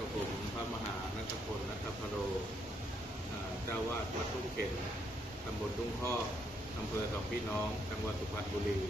ตพลนัทพโรเจ้าวาดวัดทุ่งเก่นตำบลทุ่งข้ออำเภอสองพี่น้อง จังหวัดสุพรรณบุรี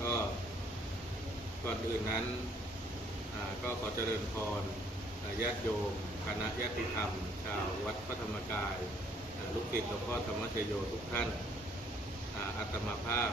ก็ก่อนอื่นนั้นก็ขอเจริญพรญาติโยมคณะญาติธรรม ชาววัดพระธรรมกาย ลูกศิษย์หลวงพ่อธรรมชโยทุกท่านอ่าตมาภาพ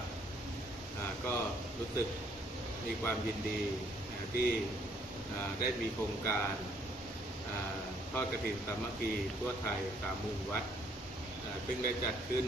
ก็รู้สึกมีความยินดีที่ ได้มีโครงการอทอดกระถิ่นสามัคคีทั่วไทยสามหมื่นวัด ซึ่งได้จัดขึ้น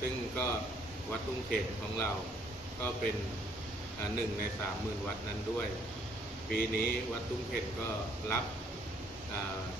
ซึ่งก็วัดทุ่งเขตของเรา ก็เป็นหนึ่งในสามหมื่นวัดนั้นด้วย ปีนี้วัดตุ้งเพ็ญก็รับ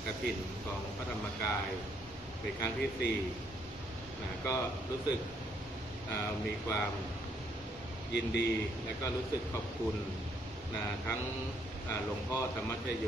กระถินของพระธรรมกายเป็นครั้งที่สี่ก็รู้สึกมีความยินดีและก็รู้สึกขอบคุณ นะทั้งหลวงพ่อธรรมชโย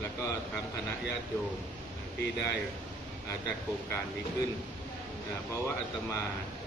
และก็ทั้งคณะญาติโยมที่ได้จัดโครงการนี้ขึ้นนะเพราะว่าอาตมา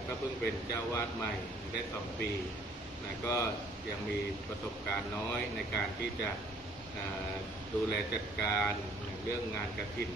ก็เพิ่งเป็นเจ้าวาดใหม่ได้สองปีนะก็ยังมีประสบการณ์น้อยในการที่จะดูแลจัดการเรื่องงานกระถิ่น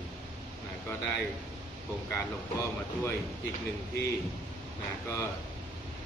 นะก็ได้โครงการหลวงพ่อมาช่วยอีกหนึ่งที่นะก็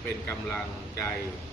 เป็นกำลังใจ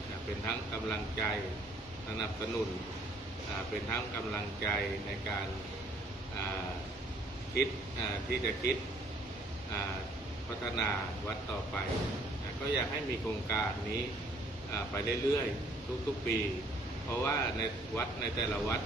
นะเป็นทั้งกำลังใจ สนับสนุนเป็นทั้งกำลังใจในการคิดที่จะคิดพัฒนาวัดต่อไปก็อยากให้มีโครงการนี้ไปเรื่อยๆ ทุกๆปี เพราะว่าในวัดในแต่ละวัด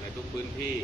ในทุกพื้นที่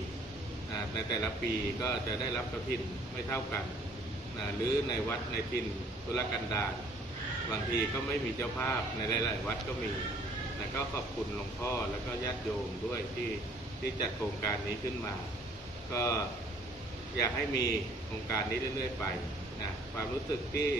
ในแต่ละปีก็จะได้รับกระถินไม่เท่ากัน หรือในวัดในถิ่นตุลกันดารบางทีก็ไม่มีเจ้าภาพในหลายๆวัดก็มี นะก็ขอบคุณหลวงพ่อแล้วก็ญาติโยมด้วยที่ที่จัดโครงการนี้ขึ้นมา ก็อยากให้มีโครงการนี้เรื่อยๆไปนะความรู้สึกที่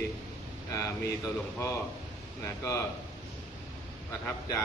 มีต่อหลวงพ่อนะก็ประทับใจ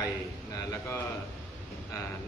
นะแล้วก็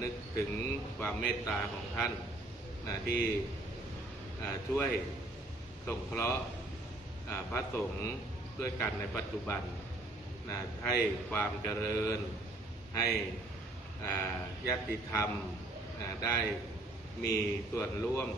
นึกถึงความเมตตาของท่านนะที่ช่วยส่งเคราะห์พระสงฆ์ด้วยกันในปัจจุบันนะให้ความเจริญ ให้ญาติธรรมได้มีส่วนร่วม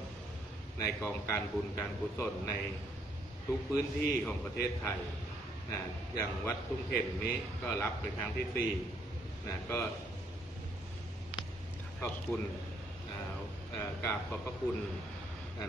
ในกองการบุญการกุศลในทุกพื้นที่ของประเทศไทยนะอย่างวัดทุ่งเข็นนี้ก็รับเป็นครั้งที่สี่นะก็ขอบคุณกราบขอบพระคุณ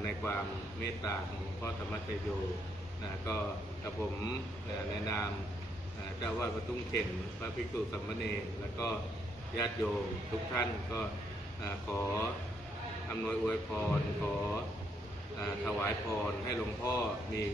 ในความเมตตาของพ่อธรรมชโยนะก็กับผมในนาม เจ้าวาดวัดทุ่งเข็นพระภิกษุสัมมเนรแล้วก็ญาติโยมทุกท่านก็ขออำนวยอวยพร ขอถวายพรให้หลวงพ่อมี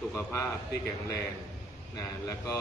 สุขภาพที่แข็งแรงนะแล้วก็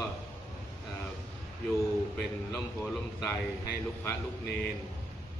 อยู่เป็นล่มโพล่มไทรให้ลูกพระลูกเนน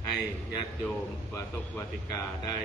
ให้ญาติโยมวาตกวาติกาได้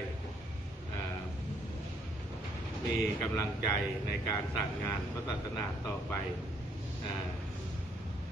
มีกำลังใจในการสานงานพระศาสนาต่อไป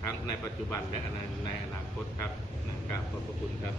ทั้งในปัจจุบันและในอนาคตครับนะกราบขอบพระคุณครับ